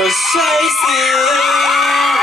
ก็ใช้เสียง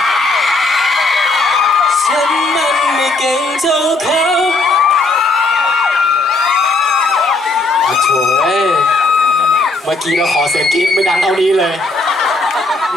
ฉันมันไม่เก่งเท่าเขาอะโถเยเมื่อกี้เราขอเสียงกิ๊ดไม่ดังเท่านี้เลย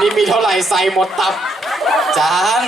นี่มีเท่าไหร่ใส่หมดตับ จาน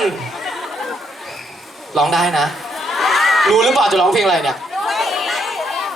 ร้องได้นะ รู้หรือเปล่าจะร้องเพลงอะไรเนี่ย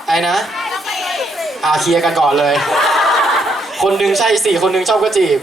ไอ้นะอาเคียกันก่อนเลย คนหนึ่งใช่สี่คนหนึ่งชอบก็จีบ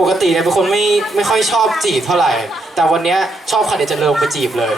ปกติเนี่ยเป็นคนไม่ไม่ค่อยชอบจีบเท่าไหร่ แต่วันเนี้ยชอบค่ะเดี๋ยวจะเริ่มไปจีบเลย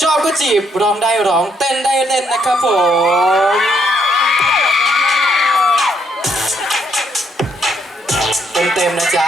ชอบก็จีบร้องได้ร้องเต้นได้เล่นนะครับผมเต็มๆนะจ๊ะ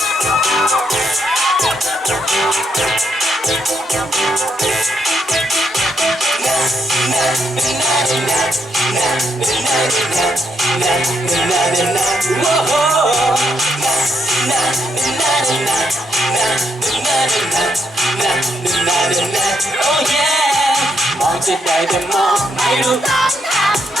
มองจะได้แต่มองไม่รู้ต้องทำไม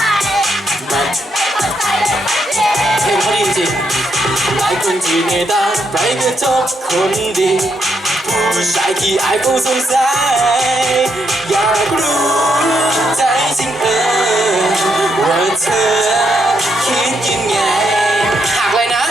มันไม่เข้าใจเลยมันเจ็บเพลงเขาดีจริงหลายคนที่ในตาไปกระทบคนดี ผู้ชายที่อายผู้สงสัย เธอคิดยังไงหักเลยนะ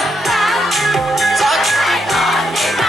ชักก่อนได้ไหม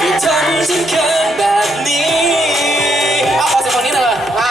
อย่าทำฉันเขินแบบนี้เอาขอเสียงคนนี้หน่อยเลยมา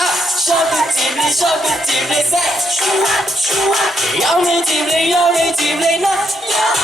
อะชอบก็จีบเลยชอบก็จีบเลยแซ่ชัวร์ชัวร์ยอมเลยจีบเลยยอมเลยจีบเลยนะยอม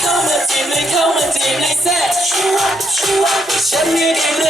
เข้ามาจีบเลยเข้ามาจีบเลยแซ่ชัวร์ชัวร์ฉันมีเก่งเรื่อ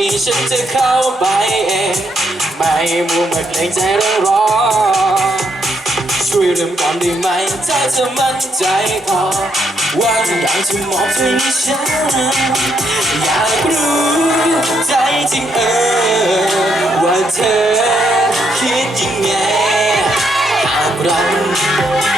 นี้ฉันจะเข้าไปเอง ไม่มัวมาเกรงใจรองรอ ช่วยเริ่มก่อนได้ไหมถ้าเธอมั่นใจพอว่าอย่ากจะมอบเธอให้ฉัน อยากรู้ใจจริงเออว่าเธอคิดยังไงหากเรา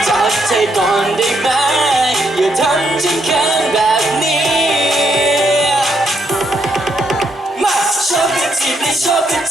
จับใจก่อน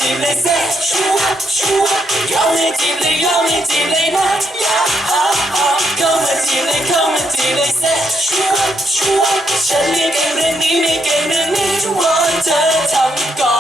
จีบเลยเซ่ชัวชัวยอมเลยจีบเลยยอมเลยจีบเลยนะอยาอ่าอ่าเข้ามาจีบเลยเข้ามาจีบเลยเซ่ชัวชัวฉันไม่เก่งเรื่องนี้ไม่เก่งเรื่องนี้วอนเธอทำก่อ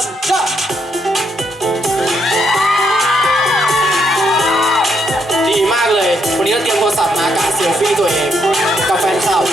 นจ้า ดีมากเลย วันนี้เราเตรียมโทรศัพท์มากะเซลฟี่ตัวเอง กับแฟนคลับ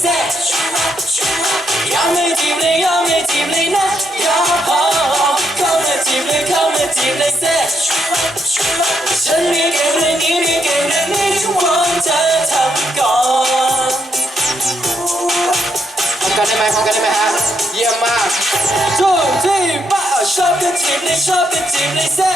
แซ่ยอมไม่จีบเลยยอมไม่จีบเลยนะยอมเข้ามาจีบเลยเข้ามาจีบเลยแซ่ฉันมีเก่งเรื่องนี้มีเก่งเรื่องนี้วอนเธอทำก่อนทำกันได้ไหมทำกันได้ไหมฮะเยี่ยมมากจูที่บ้าชอบก็จีบเลยชอบก็จีบเลยแซ่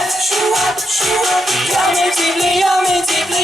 ยอมไม่จีบเลยยอมไม่จีบเลยนะย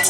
ถา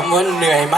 มว่าเหนื่อยไหม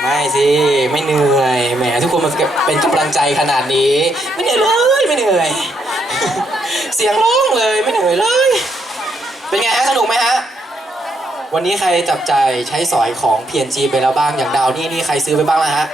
ไม่สิ ไม่เหนื่อย แหมทุกคนมันเป็นกำลังใจขนาดนี้ ไม่เหนื่อยเลย ไม่เหนื่อย เสียงร้องเลย ไม่เหนื่อยเลย เป็นไงฮะ สนุกไหมฮะ วันนี้ใครจับใจายใช้สอยของ PNG ไปแล้วบ้าง อย่างดาวนี่นี่ใครซื้อไปบ้างแล้วฮะ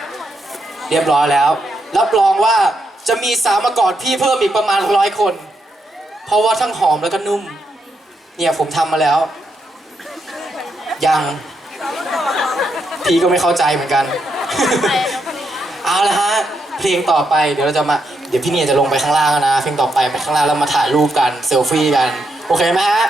เรียบร้อยแล้ว รับรองว่าจะมีสาวมากอดพี่เพิ่มอีกประมาณร้อยคน เพราะว่าทั้งหอมแล้วก็นุ่ม เนี่ยผมทำมาแล้ว ยัง พี่ก็ไม่เข้าใจเหมือนกัน เอาละฮะ เพลงต่อไปเดี๋ยวเราจะมา เดี๋ยวพี่เนี่ยจะลงไปข้างล่างนะ เพลงต่อไปไปข้างล่างแล้วมาถ่ายรูปกันเซลฟี่กัน โอเคไหมฮะ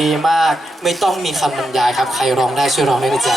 ดีมาก ไม่ต้องมีคำบรรยายครับ ใครร้องได้ช่วยร้องได้นะจ๊ะ